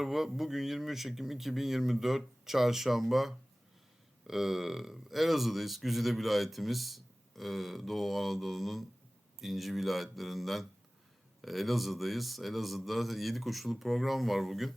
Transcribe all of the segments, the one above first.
Merhaba, bugün 23 Ekim 2024 Çarşamba. Ee, Elazığ'dayız. Güzide vilayetimiz. Ee, Doğu Anadolu'nun inci vilayetlerinden Ee, Elazığ'dayız. Elazığ'da 7 koşulu program var bugün.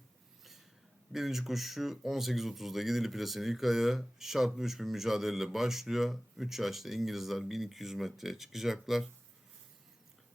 Birinci koşu 18.30'da Gidili Ples'in ilk ayağı. Şartlı 3000 mücadeleyle başlıyor. 3 yaşta İngilizler 1200 metreye çıkacaklar.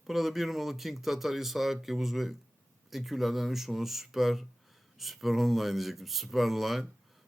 Burada bir numaralı King Tatar, İshak Yavuz ve ekürlerden 3 numaralı Süper Süper Online diyecektim. Süper Line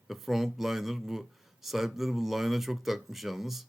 ve Frontliner. Bu sahipleri bu line'a çok takmış yalnız.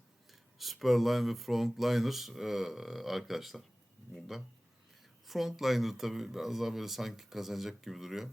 Süper Line ve Frontliner e, arkadaşlar burada. Frontliner tabii biraz daha böyle sanki kazanacak gibi duruyor.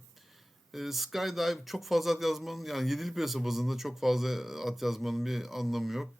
E, Skydive çok fazla at yazmanın yani yedili piyasa bazında çok fazla at yazmanın bir anlamı yok.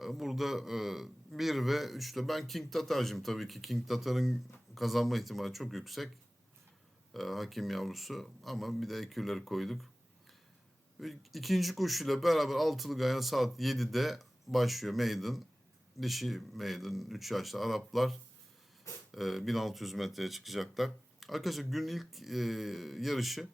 E, Burada e, 1 ve 3'te ben King Tatar'cıyım tabii ki. King Tatar'ın kazanma ihtimali çok yüksek e, hakim yavrusu ama bir de ekürleri koyduk. İkinci koşuyla beraber altılı gaya saat 7'de başlıyor maiden. Dişi maiden 3 yaşlı Araplar e, 1600 metreye çıkacaklar. Arkadaşlar gün ilk e, yarışı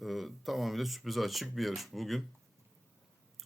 e, tamamıyla sürprize açık bir yarış bugün.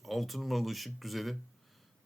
6 numaralı Işık Güzeli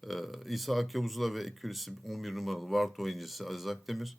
e, İsa Akyavuz'la ve ekürisi 11 numaralı Varto oyuncusu Aziz Akdemir.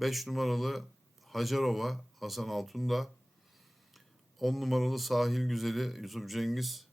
5 numaralı Hacarova Hasan Altunda. 10 numaralı Sahil Güzeli Yusuf Cengiz.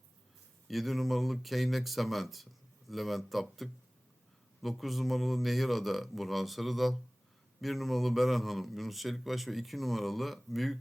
7 numaralı Keynek Sement Levent Taptık. 9 numaralı Nehir Ada Burhan Sarıdal. 1 numaralı Beren Hanım Yunus Çelikbaş ve 2 numaralı Büyük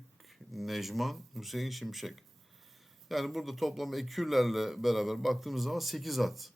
Necman Hüseyin Şimşek. Yani burada toplam ekürlerle beraber baktığımız zaman 8 at.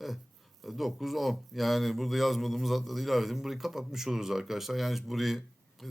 Eh, 9, 10. Yani burada yazmadığımız atları ilave edin. Burayı kapatmış oluruz arkadaşlar. Yani burayı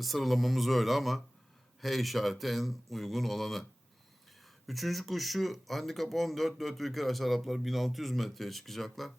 sıralamamız öyle ama H işareti en uygun olanı. Üçüncü koşu handikap 14, 4 ve Araplar 1600 metreye çıkacaklar.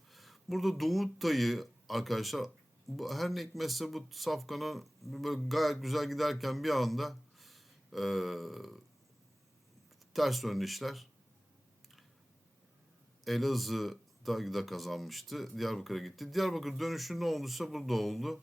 Burada Doğu Tayı arkadaşlar bu, her ne hikmetse bu safkana böyle gayet güzel giderken bir anda e, ters döndü işler. Elazığ'da da kazanmıştı. Diyarbakır'a gitti. Diyarbakır dönüşü ne olduysa burada oldu.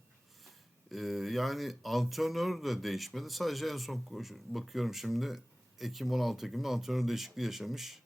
Ee, yani antrenör de değişmedi. Sadece en son bakıyorum şimdi Ekim 16 Ekim'de antrenör değişikliği yaşamış.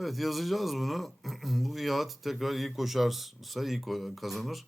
Evet yazacağız bunu. Bu Nihat tekrar iyi koşarsa iyi kazanır.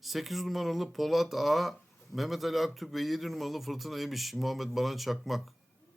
8 numaralı Polat A, Mehmet Ali Aktürk ve 7 numaralı Fırtına Ebiş, Muhammed Baran Çakmak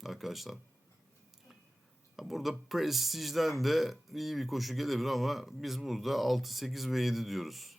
arkadaşlar. Burada Prestige'den de iyi bir koşu gelebilir ama biz burada 6, 8 ve 7 diyoruz.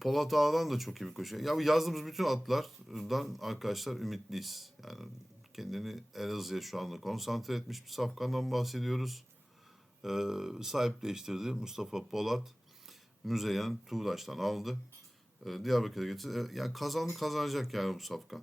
Polat Ağa'dan da çok iyi bir koşu. Ya yazdığımız bütün atlardan arkadaşlar ümitliyiz. Yani kendini Elazığ'a şu anda konsantre etmiş bir safkandan bahsediyoruz. Ee, sahip değiştirdi Mustafa Polat. Müzeyyen Tuğdaş'tan aldı. Ee, Diyarbakır'a getirdi. Ee, yani kazandı kazanacak yani bu safkan.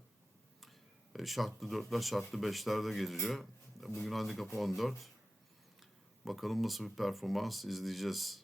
Ee, şartlı dörtler, şartlı beşlerde geziyor. Bugün handikap 14. Bakalım nasıl bir performans izleyeceğiz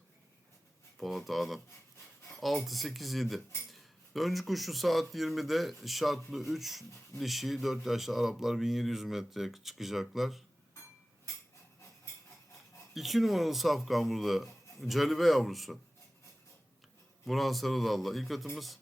Polat Ağa'dan. 6, 8, 7. Döncü koşu saat 20'de şartlı 3 dişi 4 yaşlı Araplar 1700 metreye çıkacaklar. 2 numaralı safkan burada. Calibe yavrusu. Burhan Sarıdal'la. İlk atımız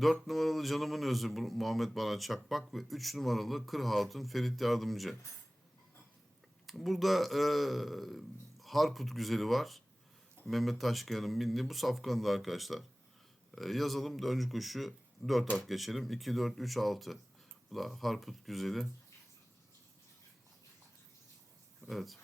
4 numaralı Canımın Özü Muhammed Baran Çakmak ve 3 numaralı Kır Hatun Ferit Yardımcı. Burada e, Harput güzeli var. Mehmet Taşkaya'nın bindiği bu safkanı da arkadaşlar. E, yazalım döncü kuşu 4 at geçelim. 2, 4, 3, 6. Bu da Harput güzeli. Evet.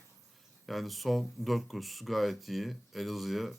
Yani son 4 koşusu gayet iyi. Elazığ'a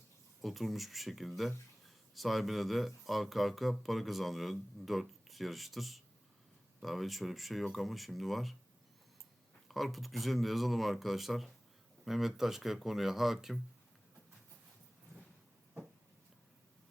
oturmuş bir şekilde. Sahibine de arka arka para kazanıyor. 4 yarıştır. Daha evvel şöyle bir şey yok ama şimdi var. Harput güzelini yazalım arkadaşlar. Mehmet Taşkaya konuya hakim.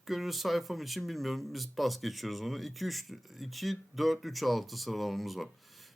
Gönül sayfam için bilmiyorum. Biz pas geçiyoruz onu. 2 3 2 4 3 6 sıralamamız var.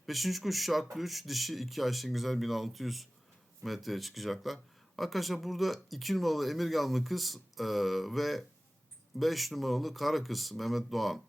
5. koşu şartlı 3 dişi 2 Ayşin Güzel 1600 metreye çıkacaklar. Arkadaşlar burada 2 numaralı Emirganlı kız e, ve 5 numaralı Kara kız Mehmet Doğan.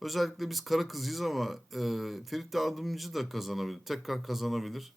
Özellikle biz Kara kızıyız ama e, Ferit Yardımcı da kazanabilir. Tekrar kazanabilir.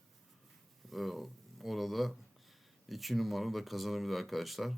E, orada 2 numara da kazanabilir arkadaşlar.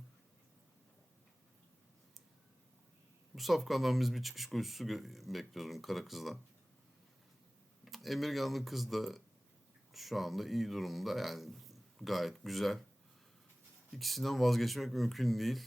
Bu safkandan biz bir çıkış koşusu bekliyorum kara kızdan. Emirganlı kız da şu anda iyi durumda yani gayet güzel. İkisinden vazgeçmek mümkün değil.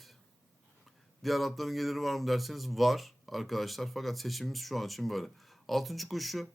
Diğer atların geliri var mı derseniz var arkadaşlar. Fakat seçimimiz şu an için böyle. Altıncı koşu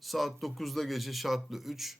saat 9'da gece şartlı 3.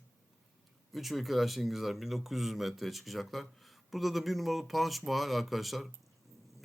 3 ve İngilizler 1900 metreye çıkacaklar. Burada da bir numaralı Punch Mahal arkadaşlar.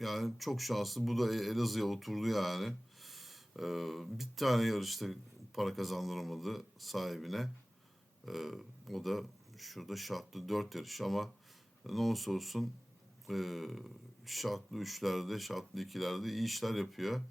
Yani çok şanslı. Bu da Elazığ'a oturdu yani. Ee, bir tane yarışta para kazandıramadı sahibine. Ee, o da şurada şartlı 4 yarış ama ne olursa olsun e, şartlı üçlerde, şartlı ikilerde iyi işler yapıyor.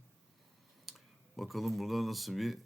Bakalım burada nasıl bir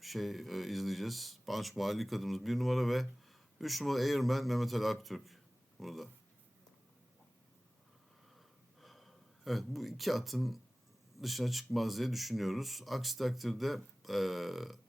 şey e, izleyeceğiz. Punch Mahalli kadımız bir numara ve 3 numara Airman Mehmet Ali Aktürk burada. Evet bu iki atın dışına çıkmaz diye düşünüyoruz. Aksi takdirde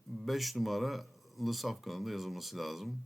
5 numaralı safkanın da yazılması lazım.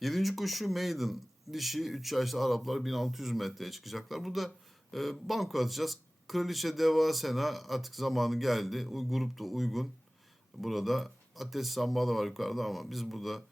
Yedinci koşu Maiden. Dişi 3 yaşlı Araplar 1600 metreye çıkacaklar. Burada e, banko atacağız. Kraliçe Deva Sena artık zamanı geldi. U, grup da uygun. Burada Ateş Samba da var yukarıda ama biz burada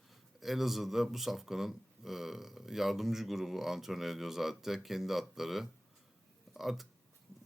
Elazığ'da bu safkanın e, yardımcı grubu antrenör ediyor zaten. Kendi atları. Artık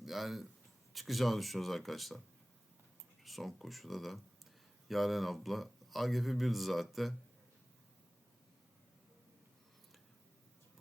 yani çıkacağını düşünüyoruz arkadaşlar. Son koşuda da Yaren abla. AGF 1'di zaten.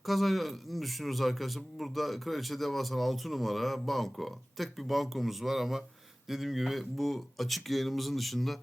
Kazanacağını düşünüyoruz arkadaşlar. Burada Kraliçe Devasan 6 numara banko. Tek bir bankomuz var ama dediğim gibi bu açık yayınımızın dışında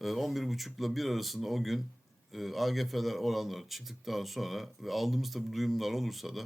e, 11.30 ile 1 arasında o gün e, AGF'ler oranları çıktıktan sonra ve aldığımız tabi duyumlar olursa da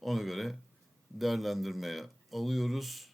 ona göre değerlendirmeye alıyoruz.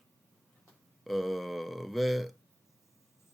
Ee, ve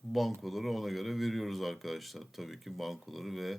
bankoları ona göre veriyoruz arkadaşlar. Tabii ki bankoları ve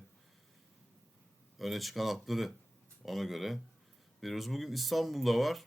öne çıkan atları ona göre veriyoruz. Bugün İstanbul'da var.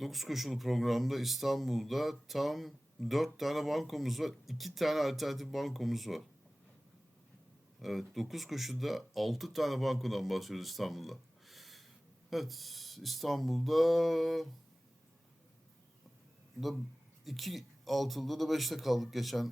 9 koşulu programda İstanbul'da tam 4 tane bankomuz var. 2 tane alternatif bankomuz var. Evet 9 koşuda 6 tane bankodan bahsediyoruz İstanbul'da. Evet İstanbul'da da 2 altılıda da 5'te kaldık geçen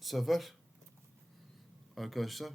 sefer. Arkadaşlar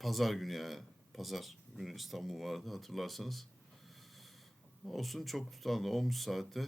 pazar günü yani. Pazar günü İstanbul vardı hatırlarsanız. Olsun çok tutan da olmuş saatte.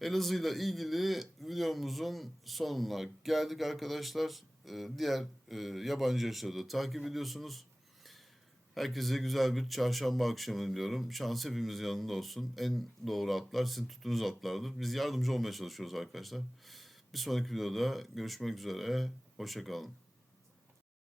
Elazığ ile ilgili videomuzun sonuna geldik arkadaşlar. Ee, diğer e, yabancı yarışları da takip ediyorsunuz. Herkese güzel bir çarşamba akşamı diliyorum. Şans hepimiz yanında olsun. En doğru atlar sizin tuttuğunuz atlardır. Biz yardımcı olmaya çalışıyoruz arkadaşlar. Bir sonraki videoda görüşmek üzere. Hoşçakalın.